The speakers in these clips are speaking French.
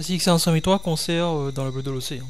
Voici X103 concert euh, dans le bleu de l'océan.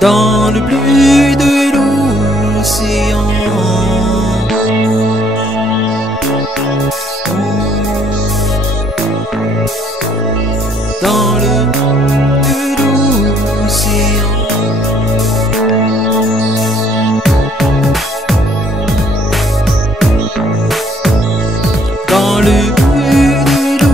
Dans le bleu de l'océan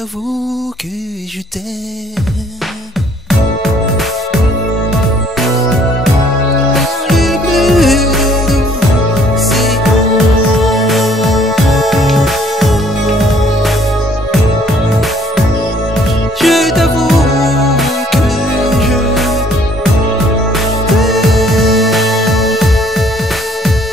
t'avoue que je t'aime.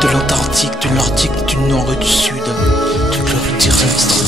De l'Antarctique, de l'Arctique, du Nord et du Sud, du globe terrestre.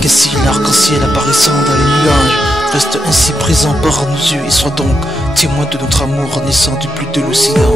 Qu'ainsi l'arc-en-ciel apparaissant dans les nuages reste ainsi présent par nos yeux et soit donc témoin de notre amour naissant du bleu de l'océan,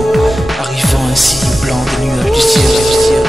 arrivant ainsi blanc des nuages du ciel. Du ciel.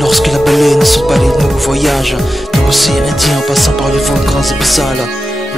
Lorsque la baleine s'empalait de nos voyages dans l'océan Indien en passant par les volcans abyssales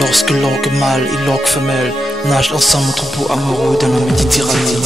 Lorsque l'orgue mâle et l'orgue femelle nagent ensemble en troupeau amoureux dans la Méditerranée.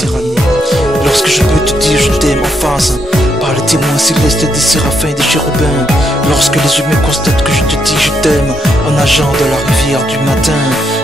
Lorsque je peux te dire je t'aime en face par les témoins célestes des séraphins et des chérubins. Lorsque les humains constatent que je te dis je t'aime en nageant dans la rivière du matin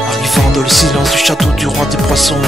Arrivant dans le silence du château du roi des poissons.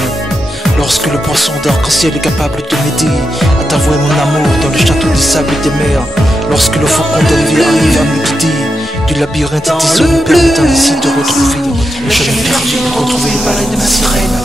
Lorsque le poisson d'arc-en-ciel est capable de m'aider à t'avouer mon amour dans le château des sables et des mers. Lorsque le faucon d'Olivier arrive à me guider du labyrinthe des eaux me permettant ainsi de retrouver le chemin perdu, de retrouver les balais de ma sirène.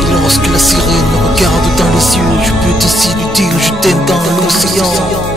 Et lorsque la sirène regarde dans les yeux, je peux lui dire je t'aime dans l'océan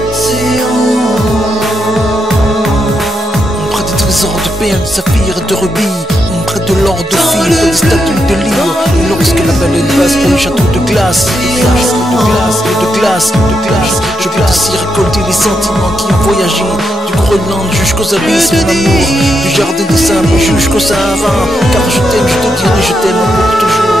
perles, saphirs de rubis Près de l'or de fil, des statues de livres Et lorsque la baleine passe pour le château de glace De glace, de glace, de glace, de glace Je peux ainsi récolter les sentiments qui ont voyagé Du Groenland jusqu'aux abysses, mon amour Du jardin des sables jusqu'au Sahara Car je t'aime, je te dirai, je t'aime pour toujours.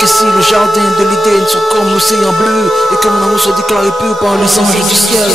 Que si le jardin de l'Éden sont comme l'océan bleu Et comme l'amour soit déclaré peu par les anges du ciel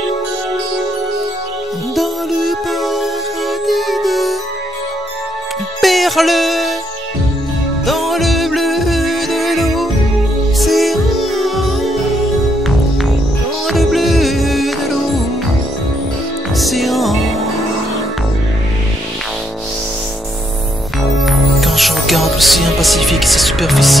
l'océan Pacifique et sa superficie.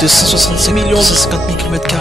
265 millions 150 000 km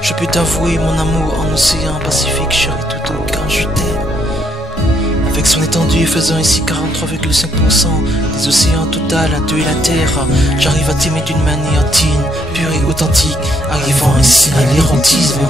Je peux t'avouer mon amour en océan Pacifique Chérie tout quand je t'aime Avec son étendue faisant ici 43,5% Des océans total à deux et la terre J'arrive à t'aimer d'une manière digne, pure et authentique Arrivant ainsi à l'érotisme.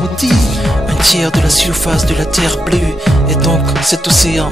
Un tiers de la surface de la terre bleue Et donc cet océan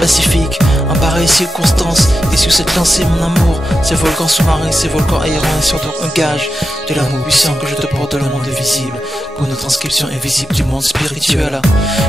Pacifique en pareille circonstance. Et sur cette lancée mon amour ces volcans sous-marins ces volcans aériens sont donc un gage de l'amour puissant que je te porte dans le monde visible pour notre inscription invisible du monde spirituel.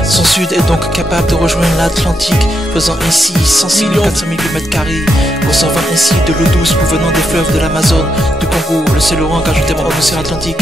Son sud est donc capable de rejoindre l'Atlantique faisant ainsi 106 400 000 km recevant ainsi de l'eau douce provenant des fleuves de l'Amazone du Congo le Saint-Laurent qu'ajouté mon océan Atlantique.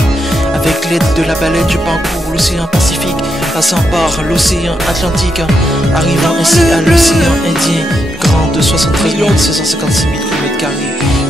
Avec l'aide de la baleine je parcours l'océan Pacifique passant par l'océan Atlantique arrivant ainsi à l'océan Indien, grand de 73 656 000 km.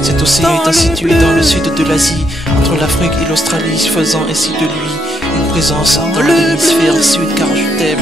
Cet océan est situé dans le sud de l'Asie, entre l'Afrique et l'Australie, faisant ainsi de lui une présence dans l'hémisphère sud car je t'aime.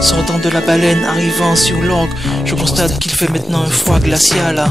Sortant de la baleine, arrivant sur l'orgue, je constate qu'il fait maintenant un froid glacial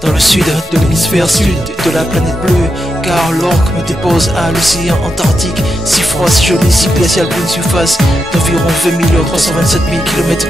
dans le sud de l'hémisphère sud de la planète bleue, car l'orque me dépose à l'océan Antarctique, si froid, si joli, si glacial pour une surface d'environ 20 327 000 km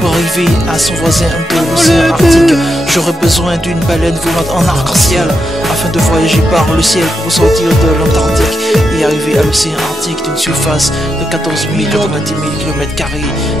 pour arriver à son voisin de l'océan Arctique. J'aurais besoin d'une baleine volante en arc-en-ciel afin de voyager par le ciel pour sortir de l'Antarctique et arriver à l'océan Arctique d'une surface de 14 090 000 km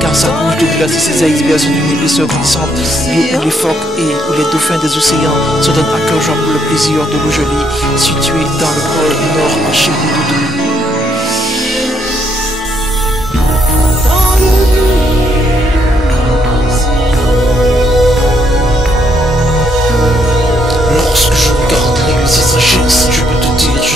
car sa couche de glace et ses icebergs sont d'une épaisseur glissante, où les phoques et où les dauphins des océans se donnent à cœur pour le plaisir de l'eau jolie, située dans le pôle nord en Chine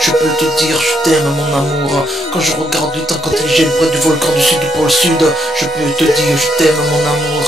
je peux te dire je t'aime mon amour. Quand je regarde le temps quand il gèle près du volcan du sud du pôle sud, je peux te dire je t'aime mon amour.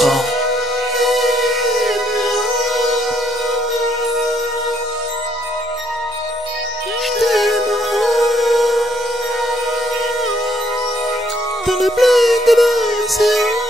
Dans le bleu de.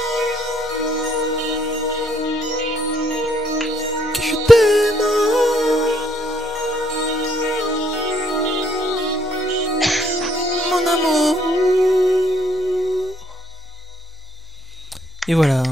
Et voilà.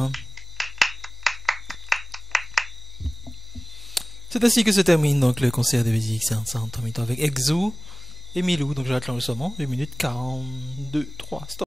C'est ainsi que se termine donc le concert de musique 500 avec Exo et Milou. Donc j'arrête l'enregistrement, 2 minutes 42, 3, stop.